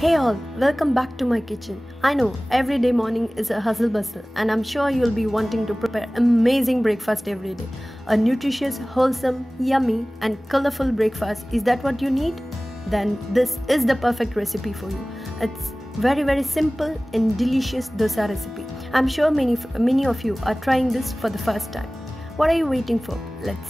Hey all, welcome back to my kitchen. I know every day morning is a hustle bustle, and I'm sure you'll be wanting to prepare amazing breakfast every day. A nutritious, wholesome, yummy, and colorful breakfast. Is that what you need? Then this is the perfect recipe for you. It's very very simple and delicious dosa recipe. I'm sure many many of you are trying this for the first time. What are you waiting for? Let's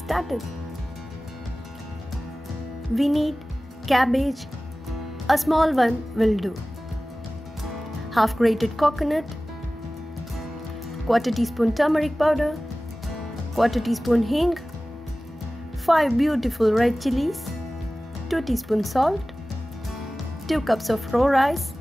start it. We need cabbage, a small one will do. Half grated coconut, quarter teaspoon turmeric powder, quarter teaspoon hing, 5 beautiful red chilies, 2 teaspoon salt, 2 cups of raw rice.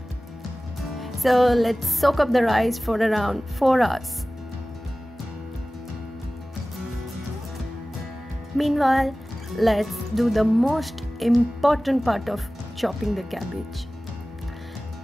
So let's soak up the rice for around 4 hours. Meanwhile, let's do the most important part of chopping the cabbage.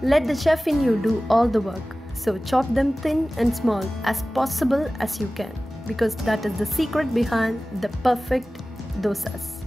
Let the chef in you do all the work. So chop them thin and small as possible as you can because that is the secret behind the perfect dosas.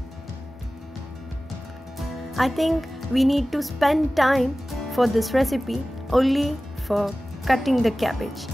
I think we need to spend time for this recipe only for cutting the cabbage.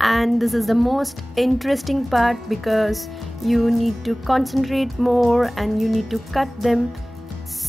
And this is the most interesting part because you need to concentrate more and you need to cut them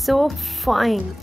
so fine.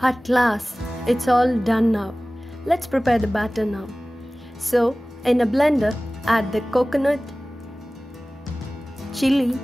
At last, it's all done now. Let's prepare the batter now. So, in a blender, add the coconut, chili,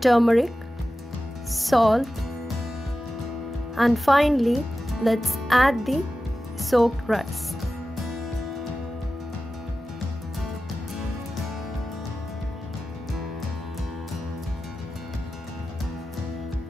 turmeric, salt and finally let's add the soaked rice.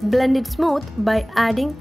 Blend it smooth by adding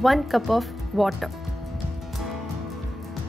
1 cup of water.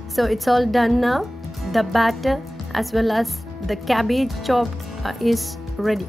So it's all done now. The batter as well as the cabbage chopped uh, is ready.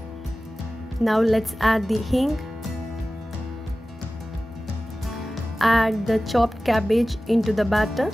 Now let's add the hing. Add the chopped cabbage into the batter.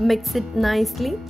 Mix it nicely.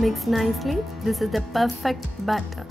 Mix nicely. This is the perfect batter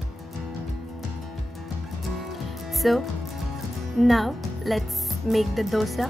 so now let's make the dosa.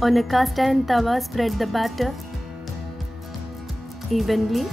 On a cast iron tawa spread the batter evenly.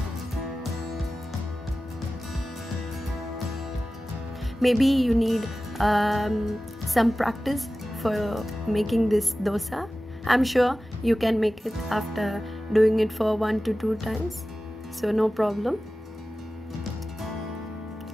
Maybe you need um, some practice for making this dosa i'm sure you can make it after doing it for one to two times. So no problem.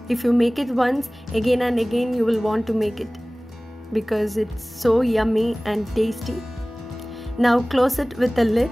If you make it once again and again you will want to make it because it's so yummy and tasty. Now close it with a lid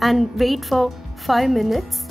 and wait for 5 minutes.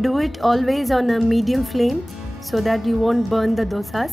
Do it always on a medium flame so that you won't burn the dosas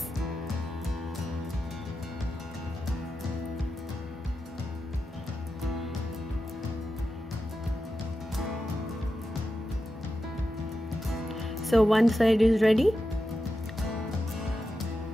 so one side is ready.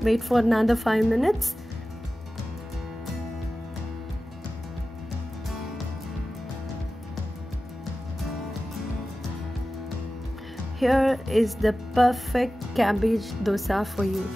Wait for another 5 minutes. Here is the perfect cabbage dosa for you.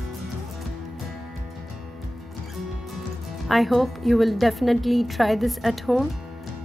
I hope you will definitely try this at home.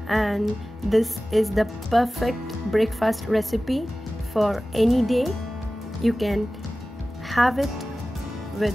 And this is the perfect breakfast recipe for any day you can have it with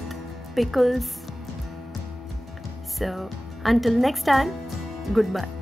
pickles. So until next time goodbye